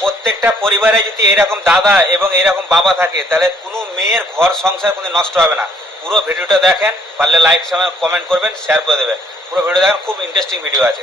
প্রত্যেকটা পরিবারে যদি এরকম দাদা এবং এরকম বাবা থাকে তাহলে কোনো মেয়ের ঘর সংসার কোনো নষ্ট হবে না। পুরো ভিডিওটা দেখেন পারলে লাইক সময় কমেন্ট করবেন শেয়ার করে দেবেন। পুরো ভিডিও দেখেন খুব ইন্টারেস্টিং ভিডিও আছে।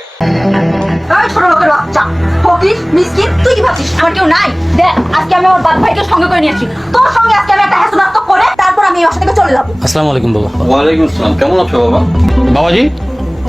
মিসকিন তুই কি ভাবছিস? আমার কেউ নাই। দেখ আজকে আমি আমার বাপ ভাইকে সঙ্গে করে নিয়েছি তোর সঙ্গে আজকে আমি একটা হাসনাত্ম করে তারপর আমি এই থেকে চলে যাব। আসসালামু আলাইকুম বাবা। ওয়ালাইকুম আসসালাম। কেমন আছো বাবা? বাবাজি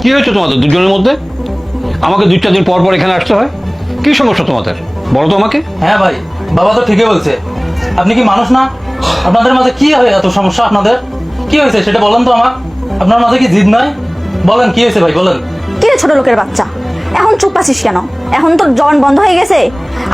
কি হয়েছে তোমাদের দুজনের মধ্যে? আমাকে দুই চার দিন পর পর এখানে আসতে হয়। কি সমস্যা তোমাদের? বলো তো আমাকে। হ্যাঁ ভাই বাবা তো ঠিকই বলছে। আপনি কি মানুষ না? আপনাদের মাঝে কি হয় এত সমস্যা আপনাদের? কি হয়েছে সেটা বলেন তো আমার আপনার মাঝে কি জিদ নাই? বলেন কি হয়েছে ভাই বলেন। কি রে ছোট লোকের বাচ্চা? এখন চুপ আছিস কেন? এখন তোর জন বন্ধ হয়ে গেছে?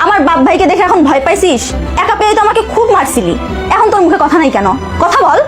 আমার বাপ ভাইকে দেখে এখন ভয় পাইছিস? একা পেয়ে তো আমাকে খুব মারছিলি। এখন তোর মুখে কথা নাই কেন? কথা বল।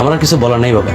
আমার আর কিছু বলার নাই বাবা।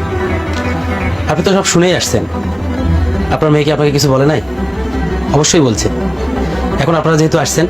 আপনি তো সব শুনেই আসছেন। আপনার মেয়েকে আপনাকে কিছু বলে নাই? অবশ্যই বলছে। এখন আপনারা যেহেতু আসছেন,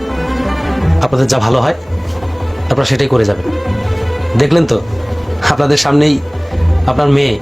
আপনাদের যা ভালো হয়, আপনারা সেটাই করে যাবেন। দেখলেন তো, আপনাদের সামনেই আপনার মেয়ে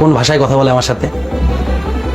কোন ভাষায় কথা বলে আমার সাথে?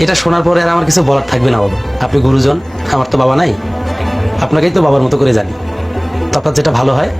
এটা শোনার পরে আর আমার কিছু বলার থাকবে না বাবা আপনি গুরুজন, আমার তো বাবা নাই, আপনাকেই তো বাবার মতো করে জানি। তো আপনার যেটা ভালো হয়,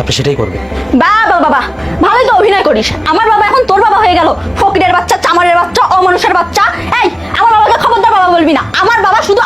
আপনি সেটাই করবেন। বাবা বাবা, ভালোই তো অভিনয় করিস। আমার বাবা এখন তোর বাবা হয়ে গেল। ফকিরের বাচ্চা, চামারের বাচ্চা, অমানুষের বাচ্চা। এই, আমার বাবাকে খবরদার বাবা বলবি না। আমার বাবা শুধু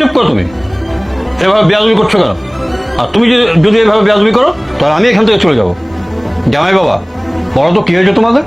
চুপ করো তুমি। এভাবে বেয়াজবি করছ কেন? আর তুমি যদি যদি এভাবে বেয়াজবি করো তাহলে আমি এখান থেকে চলে যাব। জামাই বাবা বলো তো কি হয়েছে তোমাদের?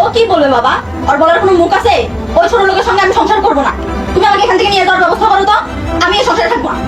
ও কি বলবে বাবা? ওর বলার কোনো মুখ আছে? ওই ছোট লোকের সঙ্গে আমি সংসার করব না। তুমি আমাকে এখান থেকে নিয়ে যাওয়ার ব্যবস্থা করো তো। আমি এই সংসারে থাকব না।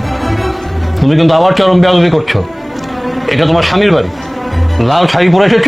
তুমি কিন্তু আবার চরম বেয়াজবি করছ। এটা তোমার স্বামীর বাড়ি। লাল শাড়ি পরে এসেছ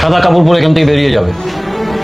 সাদা কাপড় পরে এখান থেকে বেরিয়ে যাবে।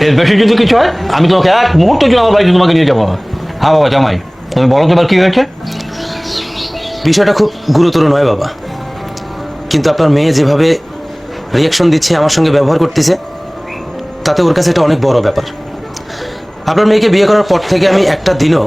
এর বেশি যদি কিছু হয় আমি তোমাকে এক মুহূর্ত জন্য আমার বাড়িতে তোমাকে নিয়ে যাব না। হ্যাঁ বাবা জামাই। তুমি বলো তো এবার কি হয়েছে? বিষয়টা খুব গুরুতর নয় বাবা। কিন্তু আপনার মেয়ে যেভাবে রিয়াকশন দিচ্ছে, আমার সঙ্গে ব্যবহার করতেছে, তাতে ওর কাছে এটা অনেক বড় ব্যাপার। আপনার মেয়েকে বিয়ে করার পর থেকে আমি একটা দিনও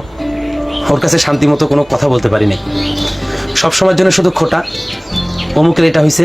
ওর কাছে শান্তি মতো কোনো কথা বলতে পারিনি। সব সময়ের জন্য শুধু খোটা। অমুকের এটা হয়েছে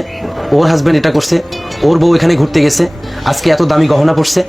ওর হাজব্যান্ড এটা করছে, ওর বউ এখানে ঘুরতে গেছে, আজকে এত দামি গহনা পড়ছে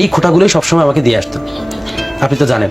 এই খোটাগুলোই সবসময় আমাকে দিয়ে আসতো। আপনি তো জানেন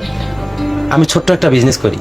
আমি ছোট্ট একটা বিজনেস করি।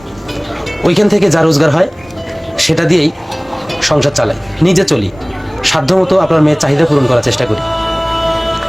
ওইখান থেকে যা রোজগার হয়, সেটা দিয়েই সংসার চালাই। নিজে চলি। সাধ্যমতো আপনার মেয়ের চাহিদা পূরণ করার চেষ্টা করি।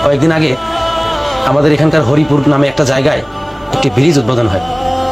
কয়েকদিন আগে আমাদের এখানকার হরিপুর নামে একটা জায়গায় একটি ব্রিজ উদ্বোধন হয়।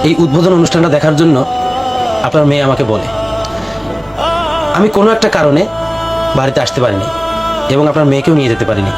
এই উদ্বোধন অনুষ্ঠানটা দেখার জন্য আপনার মেয়ে আমাকে বলে, আমি কোনো একটা কারণে বাড়িতে আসতে পারিনি এবং আপনার মেয়েকেও নিয়ে যেতে পারিনি।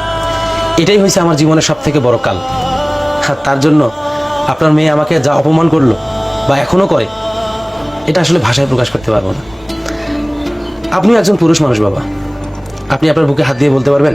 এটাই হয়েছে আমার জীবনের সব থেকে বড় কাল। আর তার জন্য আপনার মেয়ে আমাকে যা অপমান করল বা এখনও করে, এটা আসলে ভাষায় প্রকাশ করতে পারব না। আপনিও একজন পুরুষ মানুষ, বাবা। আপনি আপনার বুকে হাত দিয়ে বলতে পারবেন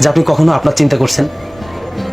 যে আপনি কখনো আপনার চিন্তা করছেন,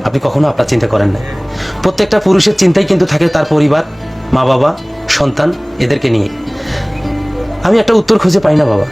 আপনি কখনো আপনার চিন্তা করেন না প্রত্যেকটা পুরুষের চিন্তাই কিন্তু থাকে তার পরিবার মা বাবা সন্তান, এদেরকে নিয়ে। আমি একটা উত্তর খুঁজে পাই না, বাবা।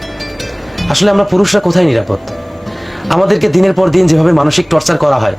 আসলে আমরা পুরুষরা কোথায় নিরাপদ? আমাদেরকে দিনের পর দিন যেভাবে মানসিক টর্চার করা হয়,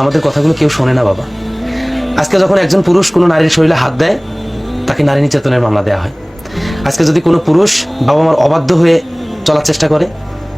আমাদের কথাগুলো কেউ শোনে না, বাবা। আজকে যখন একজন পুরুষ কোনো নারীর শরীরে হাত দেয়, তাকে নারী নির্যাতনের মামলা দেওয়া হয়। আজকে যদি কোনো পুরুষ বাবা মার অবাধ্য হয়ে চলার চেষ্টা করে,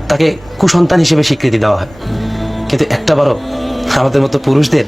তাকে কুসন্তান হিসেবে স্বীকৃতি দেওয়া হয়। কিন্তু একটাবারও আমাদের মতো পুরুষদের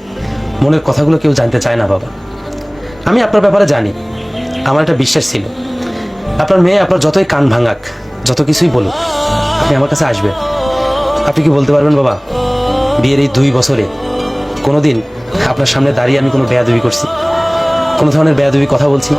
মনের কথাগুলো কেউ জানতে চায় না, বাবা। আমি আপনার ব্যাপারে জানি, আমার একটা বিশ্বাস ছিল। আপনার মেয়ে আপনার যতই কান ভাঙাক, যত কিছুই বলুক, আপনি আমার কাছে আসবেন। আপনি কি বলতে পারবেন, বাবা, বিয়ের এই দুই বছরে কোনোদিন আপনার সামনে দাঁড়িয়ে আমি কোনো বেয়াদবি করছি। কোনো ধরনের বেয়াদবি কথা বলছি।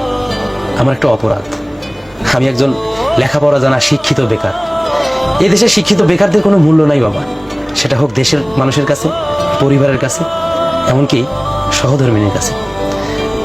আমার একটা অপরাধ। আমি একজন লেখাপড়া জানা শিক্ষিত বেকার। এই দেশে শিক্ষিত বেকারদের কোনো মূল্য নাই বাবা। সেটা হোক দেশের মানুষের কাছে, পরিবারের কাছে, এমনকি সহধর্মিনীর কাছে।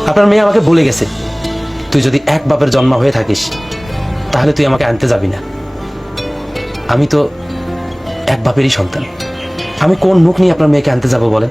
আপনার মেয়ে আমাকে বলে গেছে, তুই যদি এক বাপের জন্ম হয়ে থাকিস, তাহলে তুই আমাকে আনতে যাবি না। আমি তো এক বাপেরই সন্তান। আমি কোন মুখ নিয়ে আপনার মেয়েকে আনতে যাব বলেন?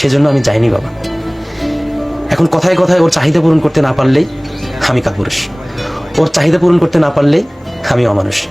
সেজন্য আমি যাইনি বাবা। এখন কথায় কথায় ওর চাহিদা পূরণ করতে না পারলেই আমি কাপুরুষ। ওর চাহিদা পূরণ করতে না পারলেই আমি অমানুষ।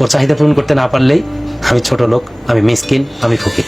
ওর চাহিদা পূরণ করতে না পারলেই আমি ছোট লোক, আমি মিসকিন, আমি ফকির।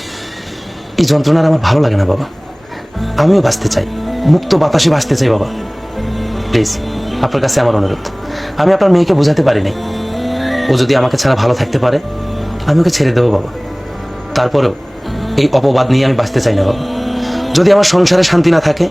এই যন্ত্রণার আমার ভালো লাগে না বাবা। আমিও বাঁচতে চাই। মুক্ত বাতাসে বাঁচতে চাই বাবা। প্লিজ, আপনার কাছে আমার অনুরোধ। আমি আপনার মেয়েকে বোঝাতে পারি নাই। ও যদি আমাকে ছাড়া ভালো থাকতে পারে, আমি ওকে ছেড়ে দেবো বাবা। তারপরেও এই অপবাদ নিয়ে আমি বাঁচতে চাই না বাবা। যদি আমার সংসারে শান্তি না থাকে,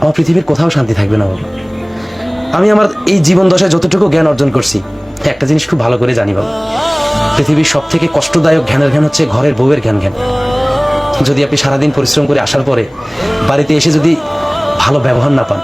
আমার পৃথিবীর কোথাও শান্তি থাকবে না বাবা। আমি আমার এই জীবন দশায় যতটুকু জ্ঞান অর্জন করছি, একটা জিনিস খুব ভালো করে জানি বাবা। পৃথিবীর সব থেকে কষ্টদায়ক জ্ঞানের জ্ঞান হচ্ছে ঘরের বউয়ের জ্ঞান জ্ঞান। যদি আপনি সারাদিন পরিশ্রম করে আসার পরে বাড়িতে এসে যদি ভালো ব্যবহার না পান,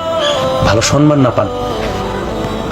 ভালো সম্মান না পান,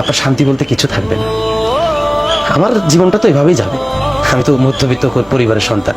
আপনার শান্তি বলতে কিছু থাকবে না। আমার জীবনটা তো এভাবেই যাবে। আমি তো মধ্যবিত্ত পরিবারের সন্তান,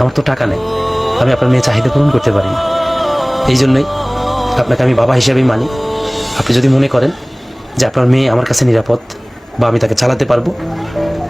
আমার তো টাকা নেই। আমি আপনার মেয়ে চাহিদা পূরণ করতে পারি না। এই জন্যই আপনাকে আমি বাবা হিসেবেই মানি। আপনি যদি মনে করেন যে আপনার মেয়ে আমার কাছে নিরাপদ বা আমি তাকে চালাতে পারব,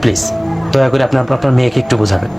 প্লিজ দয়া করে আপনার আপনার মেয়েকে একটু বোঝাবেন।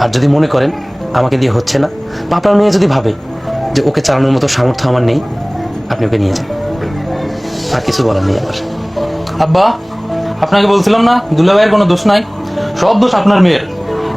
আর যদি মনে করেন আমাকে দিয়ে হচ্ছে না, বা আপনার মেয়ে যদি ভাবে যে ওকে চালানোর মতো সামর্থ্য আমার নেই, আপনি ওকে নিয়ে যান। আর কিছু বলার নেই আমার। আব্বা, আপনাকে বলছিলাম না, দুলাভাইয়ের কোনো দোষ নাই। সব দোষ আপনার মেয়ের।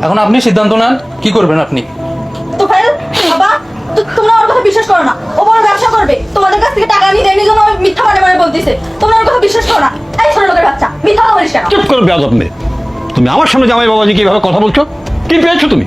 এখন আপনি সিদ্ধান্ত নেন, কি করবেন আপনি? তোমরা ওর কথা বিশ্বাস করো না। ও বড় ব্যবসা করবে। তোমাদের কাছ থেকে টাকা জন্য আমি মিথ্যা বলতেছে। তোমরা ওর কথা বিশ্বাস করো না। এই ছোট লোকের বাচ্চা, মিথ্যা বলিস কেন? চুপ করে বেয়াদব তুমি আমার সামনে জামাই বাবাজিকে এইভাবে কথা বলছো? কি পেয়েছ তুমি?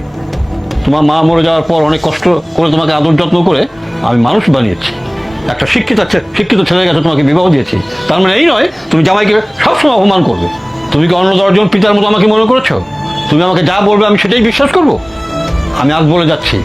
তোমার মা মরে যাওয়ার পর অনেক কষ্ট করে তোমাকে আদর যত্ন করে আমি মানুষ বানিয়েছি। একটা শিক্ষিত শিক্ষিত ছেলের কাছে তোমাকে বিবাহ দিয়েছি। তার মানে এই নয়, তুমি জামাইকে সবসময় অপমান করবে। তুমি কি অন্য দশজন পিতার মতো আমাকে মনে করেছ? তুমি আমাকে যা বলবে আমি সেটাই বিশ্বাস করব? আমি আজ বলে যাচ্ছি।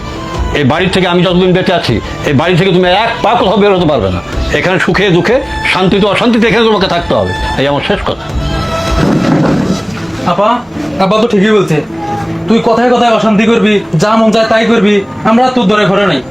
এই বাড়ির থেকে আমি যতদিন বেঁচে আছি এই বাড়ি থেকে তুমি এক পা কোথাও বের হতে পারবে না। এখানে সুখে দুঃখে শান্তিতে অশান্তিতে এখানে তোমাকে থাকতে হবে। এই আমার শেষ কথা। আপা আপা তো ঠিকই বলছে। তুই কথায় কথায় অশান্তি করবি যা মন চায় তাই করবি। আমরা তোর দরে ঘরে নাই।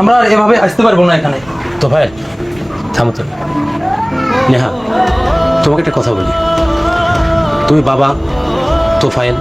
আমরা আর এভাবে আসতে পারব না এখানে। তো ভাই থামো তো। নেহা তোমাকে একটা কথা বলি। তুমি বাবা তোফায়েল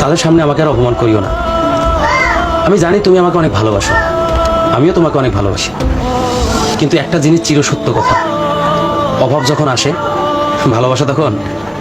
তাদের সামনে আমাকে আর অপমান করিও না। আমি জানি তুমি আমাকে অনেক ভালোবাসো। আমিও তোমাকে অনেক ভালোবাসি। কিন্তু একটা জিনিস চিরসত্য কথা। অভাব যখন আসে, ভালোবাসা তখন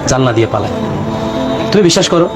জানলা দিয়ে পালায়। তুমি বিশ্বাস করো,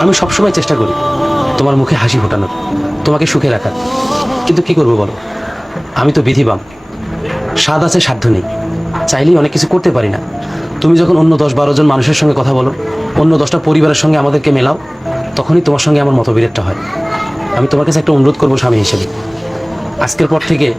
আমি সবসময় চেষ্টা করি তোমার মুখে হাসি ফোটানোর, তোমাকে সুখে রাখার। কিন্তু কি করব বলো? আমি তো বিধিবাম। স্বাদ আছে সাধ্য নেই। চাইলেই অনেক কিছু করতে পারি না। তুমি যখন অন্য দশ বারো জন মানুষের সঙ্গে কথা বলো, অন্য দশটা পরিবারের সঙ্গে আমাদেরকে মেলাও, তখনই তোমার সঙ্গে আমার মতবিরোধটা হয়। আমি তোমার কাছে একটা অনুরোধ করব স্বামী হিসেবে। আজকের পর থেকে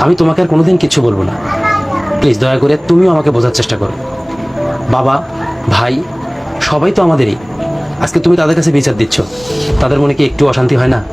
আমি তোমাকে আর কোনোদিন কিছু বলব না। প্লিজ দয়া করে তুমিও আমাকে বোঝার চেষ্টা করো। বাবা, ভাই, সবাই তো আমাদেরই। আজকে তুমি তাদের কাছে বিচার দিচ্ছ। তাদের মনে কি একটু অশান্তি হয় না?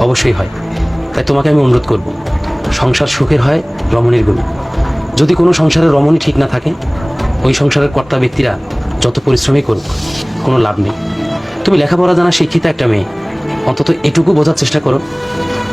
অবশ্যই হয়। তাই তোমাকে আমি অনুরোধ করব, সংসার সুখের হয় রমণীর গুণ। যদি কোনো সংসারে রমণী ঠিক না থাকে, ওই সংসারের কর্তা ব্যক্তিরা যত পরিশ্রমই করুক, কোনো লাভ নেই। তুমি লেখাপড়া জানা শিক্ষিত একটা মেয়ে। অন্তত এটুকু বোঝার চেষ্টা করো।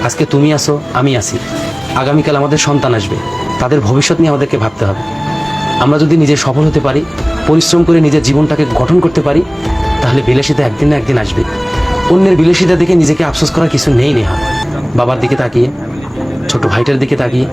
আজকে তুমি আসো আমি আসি আগামীকাল আমাদের সন্তান আসবে। তাদের ভবিষ্যৎ নিয়ে আমাদেরকে ভাবতে হবে। আমরা যদি নিজে সফল হতে পারি পরিশ্রম করে নিজের জীবনটাকে গঠন করতে পারি তাহলে বিলাসিতা একদিন না একদিন আসবে। অন্যের বিলাসিতা দেখে নিজেকে আফসোস করার কিছু নেই নেহা। বাবার দিকে তাকিয়ে ছোট ভাইটার দিকে তাকিয়ে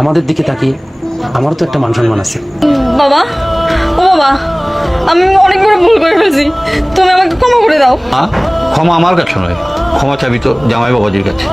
আমাদের দিকে তাকিয়ে আমারও তো একটা মান সম্মান আছে। বাবা ও বাবা আমি অনেক বড় ভুল করে ফেলছি। তুমি আমাকে ক্ষমা করে দাও। ক্ষমা আমার কাছে নয়। ক্ষমা চাবি তো জামাই বাবাজির কাছে।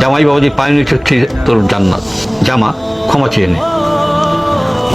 জামাই বাবাজির পায়ে নিচে হচ্ছে তোর জান্নাত। জামা ক্ষমা চেয়ে নে।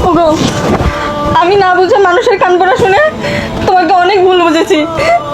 ওগো আমি না বুঝে মানুষের কান পড়া শুনে তোমাকে অনেক ভুল বুঝেছি।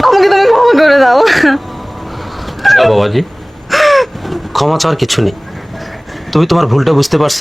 আমাকে তুমি ক্ষমা করে দাও। বাবাজি। ক্ষমা চাওয়ার কিছু নেই। তুমি তোমার ভুলটা বুঝতে পারছ।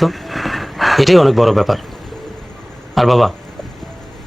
এটাই অনেক বড় ব্যাপার। আর বাবা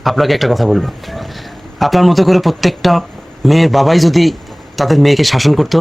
আপনাকে একটা কথা বলব। আপনার মতো করে প্রত্যেকটা মেয়ের বাবাই যদি তাদের মেয়েকে শাসন করতো,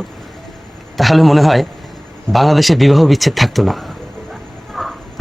তাহলে মনে হয় বাংলাদেশে বিবাহ বিচ্ছেদ থাকতো না।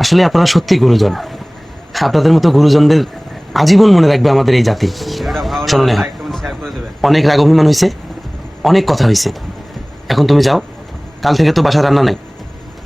আসলে আপনারা সত্যি গুরুজন। আপনাদের মতো গুরুজনদের আজীবন মনে রাখবে আমাদের এই জাতি। শোনো নেহা, অনেক রাগ অভিমান হয়েছে, অনেক কথা হয়েছে। এখন তুমি যাও, কাল থেকে তো বাসা রান্না নাই।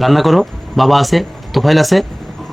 রান্না করো, বাবা আছে তোফাইল আছে,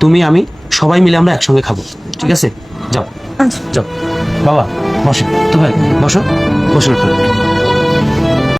তুমি, আমি, সবাই মিলে আমরা একসঙ্গে খাব। ঠিক আছে? যাও যাও। বাবা, বসো। তোফাইল বসো বসো।